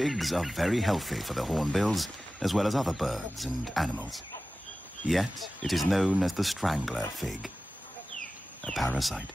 Figs are very healthy for the hornbills, as well as other birds and animals. Yet, it is known as the strangler fig, a parasite.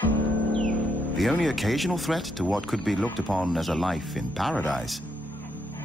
The only occasional threat to what could be looked upon as a life in paradise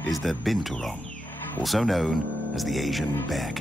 is the binturong, also known as the Asian bear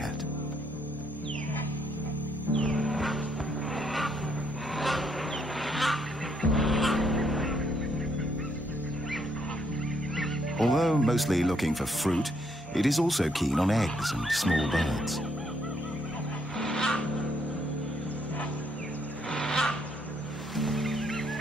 mostly looking for fruit, it is also keen on eggs and small birds.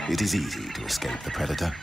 It is easy to escape the predator.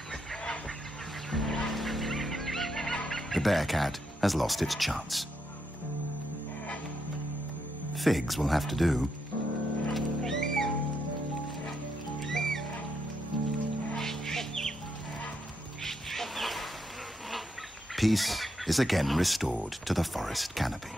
The bear cat has lost its chance. Figs will have to do. Peace is again restored to the forest canopy.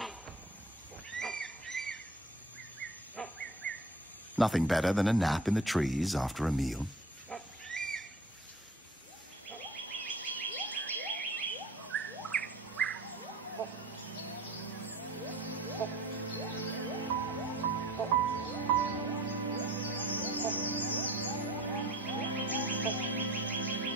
Nothing better than a nap in the trees after a meal.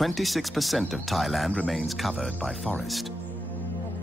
26% of Thailand remains covered by forest,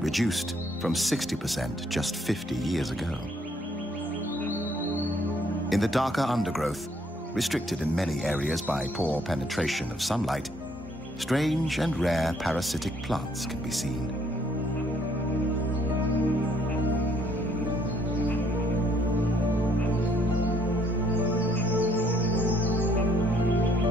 reduced from 60% just 50 years ago. In the darker undergrowth, restricted in many areas by poor penetration of sunlight, strange and rare parasitic plants can be seen.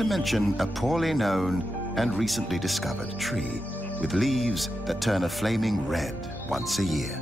To mention a poorly known and recently discovered tree with leaves that turn a flaming red once a year.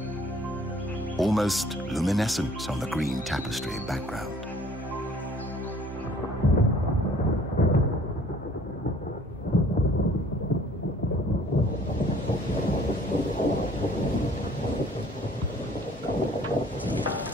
Almost luminescent on the green tapestry background.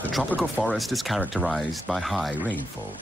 The tropical forest is characterized by high rainfall.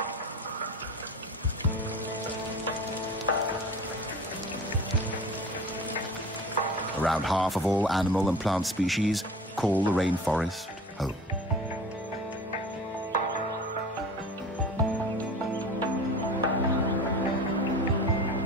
Around half of all animal and plant species call the rainforest home.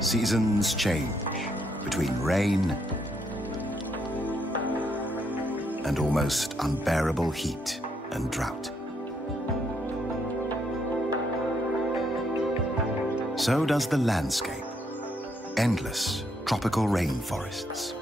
Seasons change between rain and almost unbearable heat and drought. So does the landscape. Endless tropical rainforests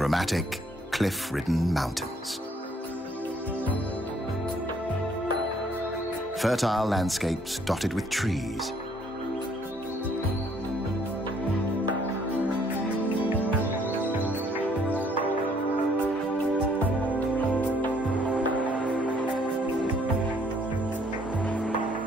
dramatic, cliff-ridden mountains. Fertile landscapes dotted with trees.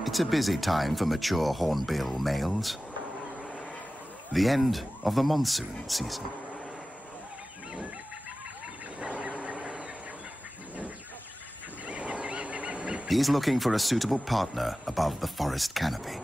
It's a busy time for mature hornbill males. The end of the monsoon season. He's looking for a suitable partner above the forest canopy.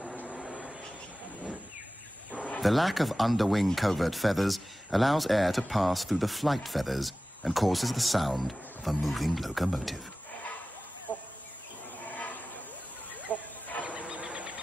The lack of underwing covert feathers allows air to pass through the flight feathers and causes the sound of a moving locomotive.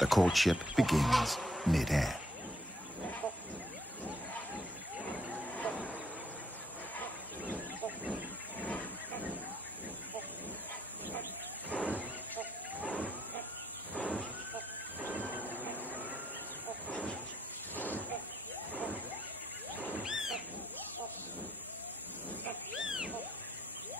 The courtship begins mid-air.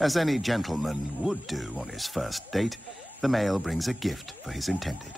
As any gentleman would do on his first date, the male brings a gift for his intended.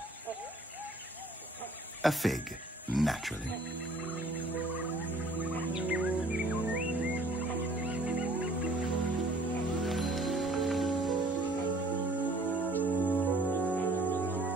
A fig, naturally.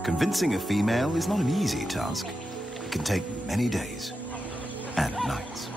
Convincing a female is not an easy task. It can take many days and nights.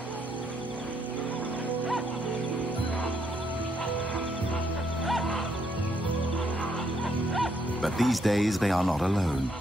But these days they are not alone.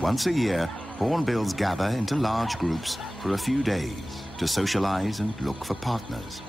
Once a year, hornbills gather into large groups for a few days to socialize and look for partners.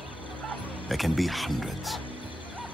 There can be hundreds,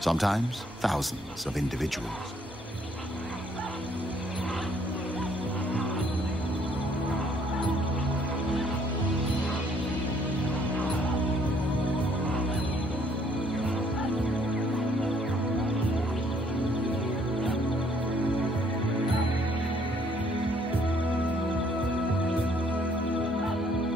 sometimes thousands of individuals.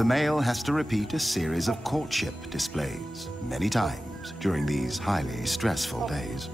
The male has to repeat a series of courtship displays many times during these highly stressful days.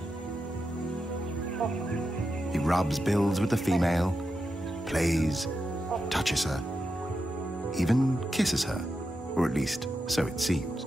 He rubs bills with the female, plays, touches her, even kisses her, or at least so it seems.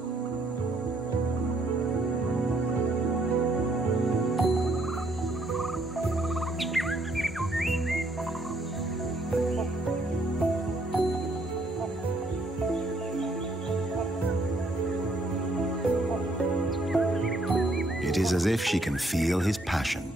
She can feel his passion.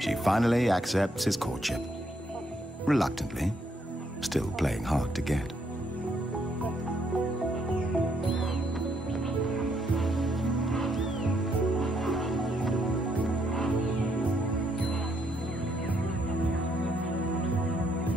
She finally accepts his courtship. Reluctantly, still playing hard to get.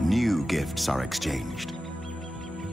New gifts are exchanged.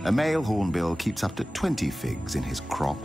A male hornbill keeps up to 20 figs in his crop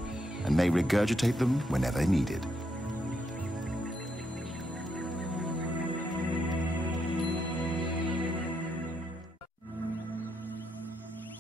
and may regurgitate them whenever needed.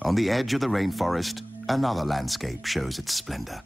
On the edge of the rainforest, another landscape shows its splendor.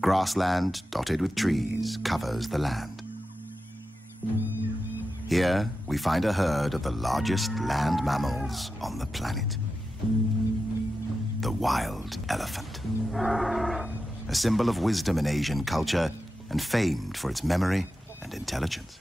Grassland dotted with trees covers the land. Here, we find a herd of the largest land mammals on the planet. Wild elephant. A symbol of wisdom in Asian culture and famed for its memory and intelligence.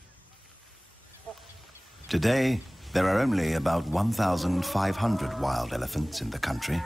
Today, there are only about 1,500 wild elephants in the country.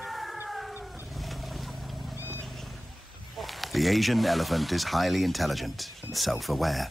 The Asian elephant is highly intelligent and self-aware.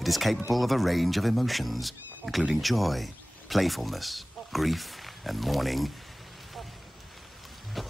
It is capable of a range of emotions, including joy, playfulness, grief, and mourning.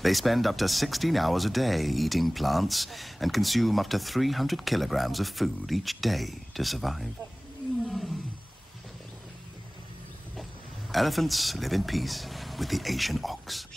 They spend up to 16 hours a day eating plants and consume up to 300 kilograms of food each day to survive. Elephants live in peace with the Asian ox,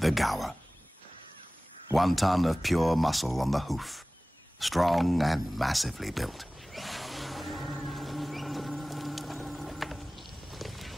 the gaur. One ton of pure muscle on the hoof, strong and massively built.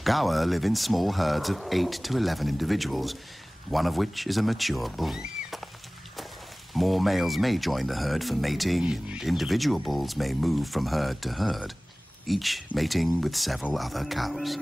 Gaur live in small herds of 8 to 11 individuals, one of which is a mature bull. More males may join the herd for mating, and individual bulls may move from herd to herd, each mating with several other cows.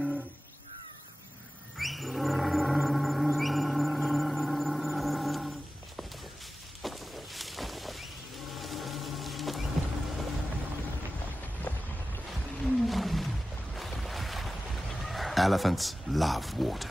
Elephants love water.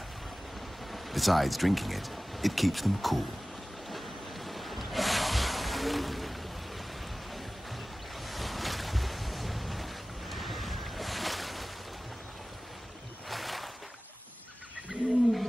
Besides drinking it, it keeps them cool.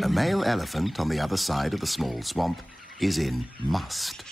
A male elephant on the other side of the small swamp is in musth,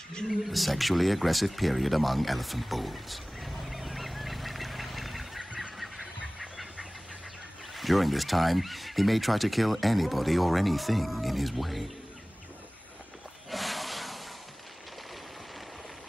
the sexually aggressive period among elephant bulls. During this time, he may try to kill anybody or anything in his way.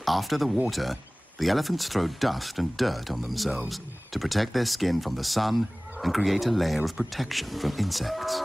After the water, the elephants throw dust and dirt on themselves to protect their skin from the sun and create a layer of protection from insects.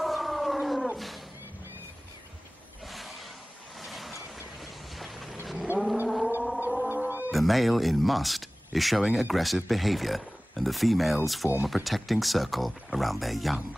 The male in musth is showing aggressive behavior and the females form a protecting circle around their young.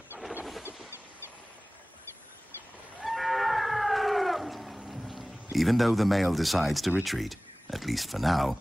Even though the male decides to retreat, at least for now,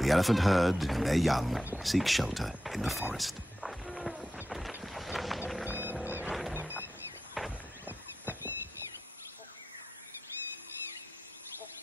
the elephant herd and their young seek shelter in the forest.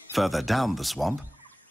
Further down the swamp,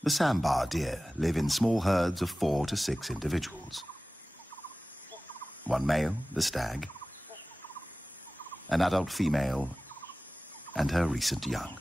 the sambar deer live in small herds of four to six individuals. One male, the stag, an adult female, and her recent young.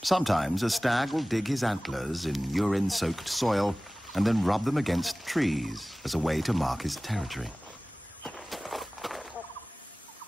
Sometimes a stag will dig his antlers in urine-soaked soil and then rub them against trees as a way to mark his territory.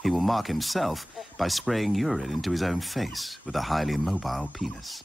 He will mark himself by spraying urine into his own face with a highly mobile penis.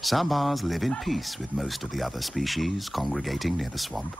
Sambars live in peace with most of the other species congregating near the swamp.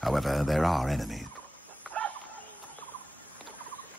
However, there are enemies.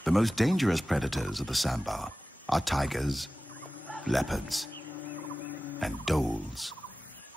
The most dangerous predators of the sambar are tigers, leopards, and dholes,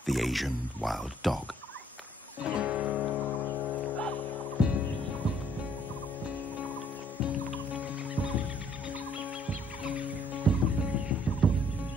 the Asian wild dog.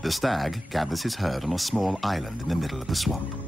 The stag gathers his herd on a small island in the middle of the swamp.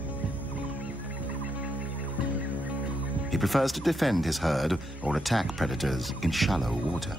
He prefers to defend his herd or attack predators in shallow water.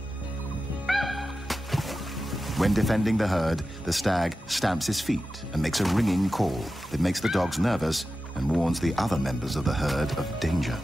When defending the herd, the stag stamps his feet and makes a ringing call that makes the dogs nervous and warns the other members of the herd of danger.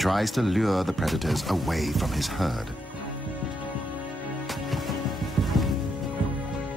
Tries to lure the predators away from his herd.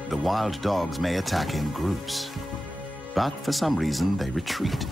The wild dogs may attack in groups, but for some reason they retreat.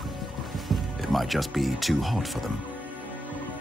It might just be too hot for them.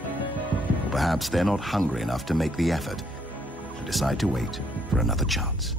Or perhaps they're not hungry enough to make the effort, to decide to wait for another chance.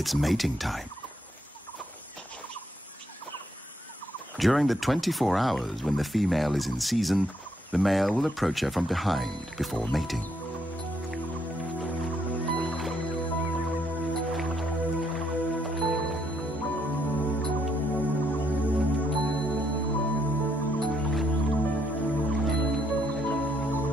It's mating time. During the 24 hours when the female is in season, the male will approach her from behind before mating.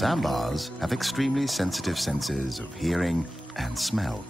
Sambars have extremely sensitive senses of hearing and smell.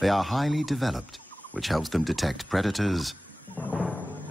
They are highly developed, which helps them detect predators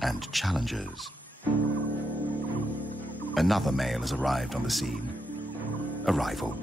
and challengers. Another male has arrived on the scene. A rival.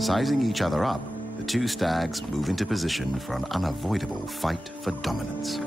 Sizing each other up, the two stags move into position for an unavoidable fight for dominance.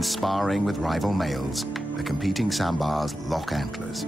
When sparring with rival males, the competing sambars lock antlers,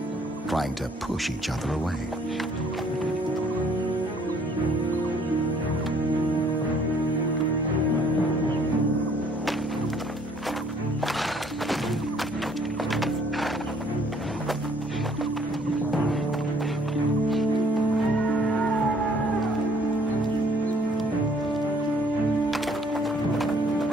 trying to push each other away.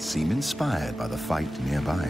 Seem inspired by the fight nearby.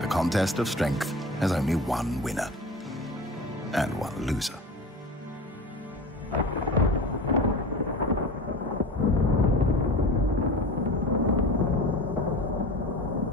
The contest of strength has only one winner. Loser.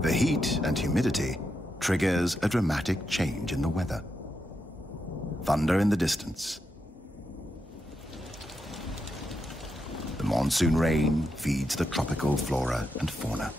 The heat and humidity triggers a dramatic change in the weather. Thunder in the distance. The monsoon rain feeds the tropical flora and fauna.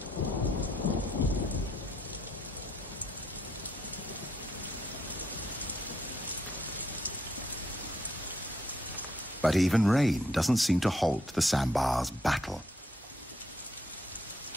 But even rain doesn't seem to halt the sambar's battle.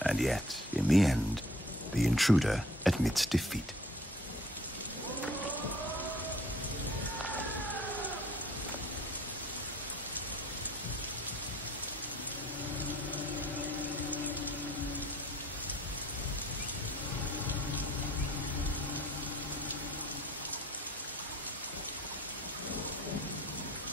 And yet, in the end, the intruder admits defeat.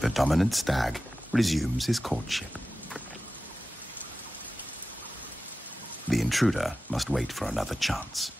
The dominant stag resumes his courtship. The intruder must wait for another chance.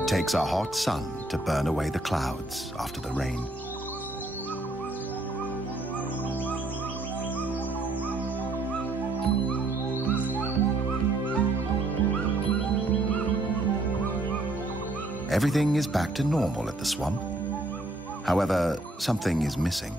It takes a hot sun to burn away the clouds after the rain. Everything is back to normal at the swamp. However, something is missing.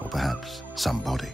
Or perhaps somebody.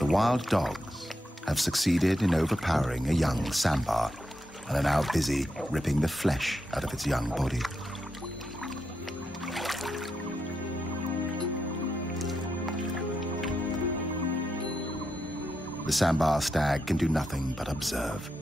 The wild dogs have succeeded in overpowering a young sambar and are now busy ripping the flesh out of its young body. The sambar stag can do nothing but observe.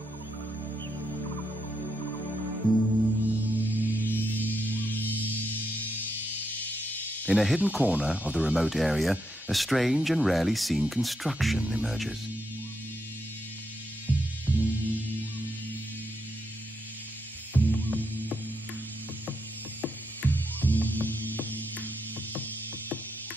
In a hidden corner of the remote area, a strange and rarely seen construction emerges.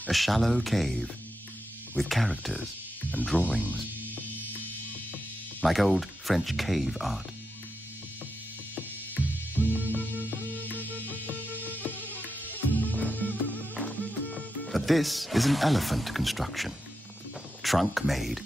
A shallow cave with characters and drawings, like old French cave art. This is an elephant construction. Trunk made,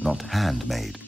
not handmade.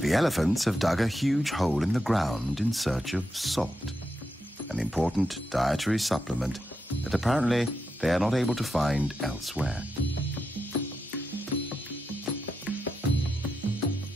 The elephants have dug a huge hole in the ground in search of salt, an important dietary supplement that apparently they are not able to find elsewhere.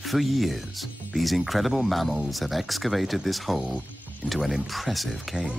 For years, these incredible mammals have excavated this hole into an impressive cave.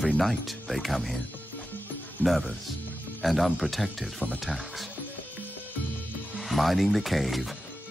Every night they come here, nervous and unprotected from attacks, mining the cave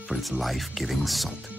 for its life-giving salt.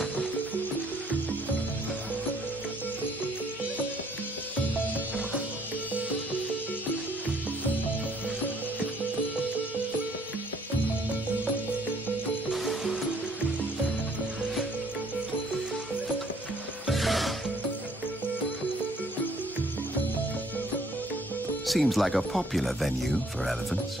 Seems like a popular venue for elephants.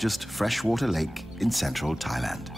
Largest freshwater lake in central Thailand.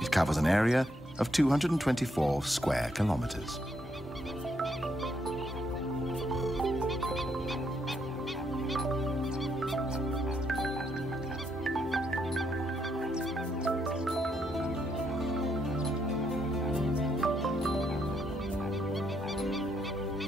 It covers an area of 224 square kilometers.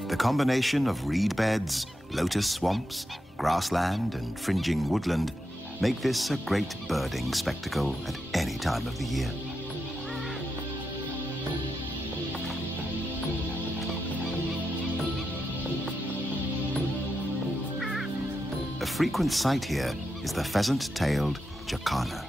The combination of reed beds, lotus swamps, grassland, and fringing woodland make this a great birding spectacle at any time of the year. A frequent sight here is the pheasant-tailed jacana,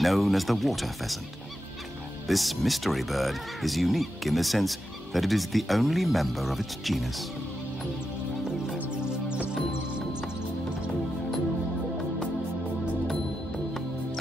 known as the water pheasant. This mystery bird is unique in the sense that it is the only member of its genus.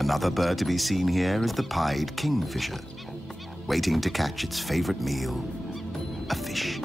Another bird to be seen here is the pied kingfisher, waiting to catch its favorite meal, a fish.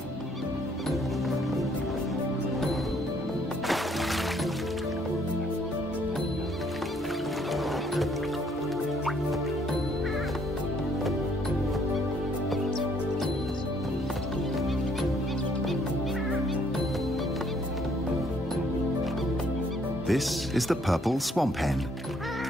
This is the purple swamp hen,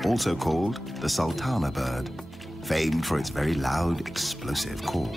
also called the sultana bird, famed for its very loud, explosive call.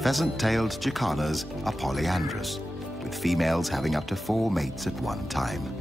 Pheasant-tailed jacanas are polyandrous, with females having up to four mates at one time.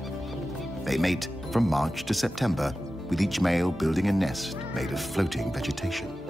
They mate from March to September, with each male building a nest made of floating vegetation.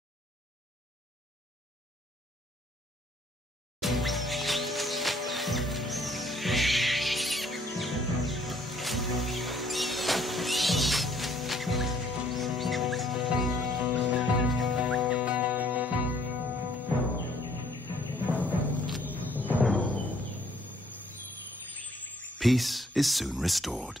Peace is soon restored,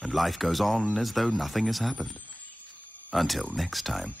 and life goes on as though nothing has happened. Until next time.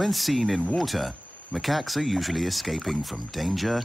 When seen in water, macaques are usually escaping from danger,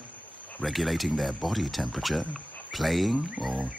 regulating their body temperature, playing, or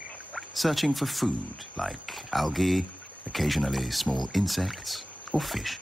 searching for food like algae, occasionally small insects, or fish.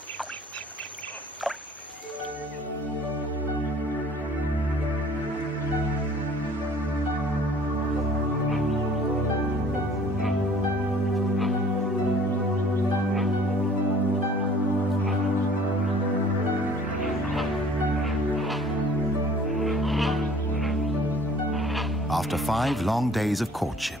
Five long days of courtship,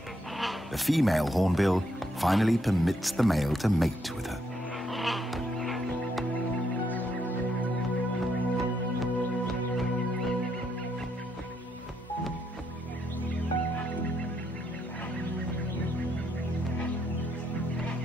the female hornbill finally permits the male to mate with her.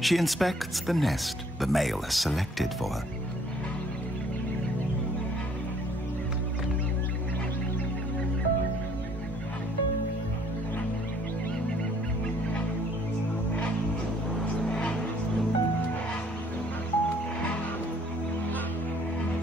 She inspects the nest the male has selected for her.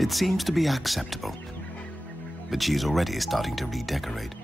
It seems to be acceptable, but she's already starting to redecorate.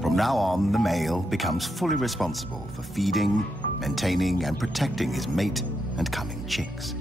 From now on, the male becomes fully responsible for feeding, maintaining, and protecting his mate and coming chicks.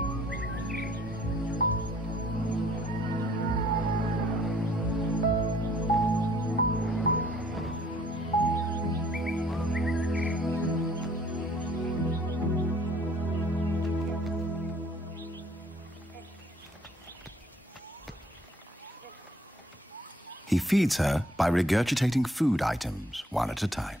He feeds her by regurgitating food items one at a time.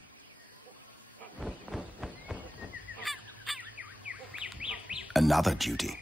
Another duty.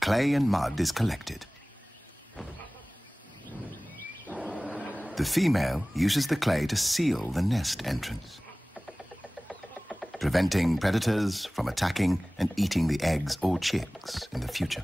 Clay and mud is collected. The female uses the clay to seal the nest entrance, preventing predators from attacking and eating the eggs or chicks in the future.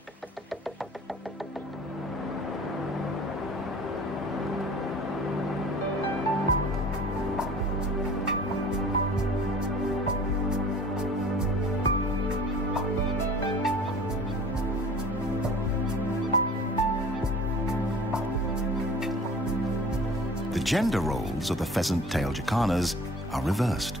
Of the pheasant-tailed jacanas are reversed,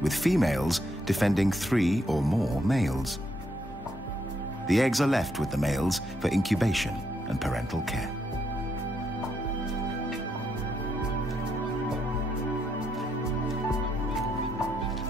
with females defending three or more males. The eggs are left with the males for incubation and parental care.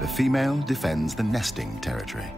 The female defends the nesting territory.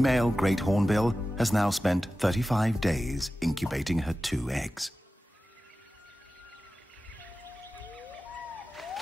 Female great hornbill has now spent 35 days incubating her two eggs.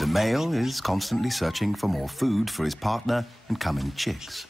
The male is constantly searching for more food for his partner and coming chicks.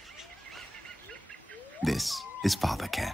This is father care.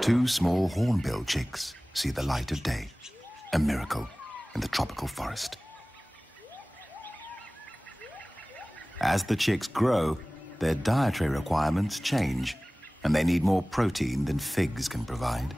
Two small hornbill chicks see the light of day, a miracle in the tropical forest. As the chicks grow, their dietary requirements change, and they need more protein than figs can provide.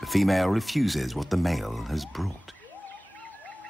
The female refuses what the male has brought.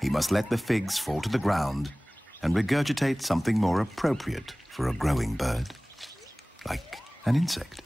He must let the figs fall to the ground and regurgitate something more appropriate for a growing bird, like an insect.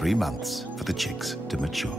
Three months for the chicks to mature.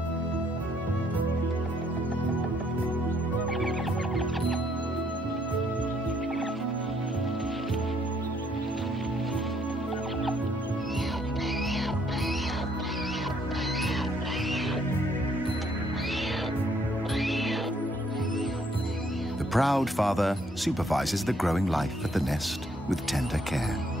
The proud father supervises the growing life at the nest with tender care.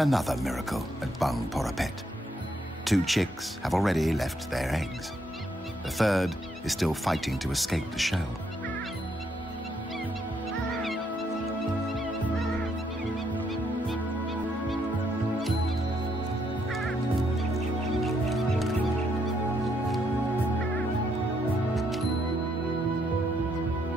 Another miracle at Bueng Boraphet. Two chicks have already left their eggs. The third is still fighting to escape the shell.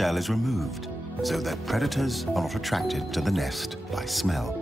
Eggshell is removed so that predators are not attracted to the nest by smell.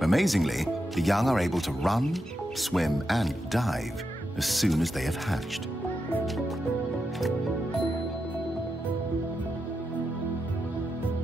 Amazingly, the young are able to run, swim, and dive as soon as they have hatched.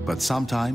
But sometimes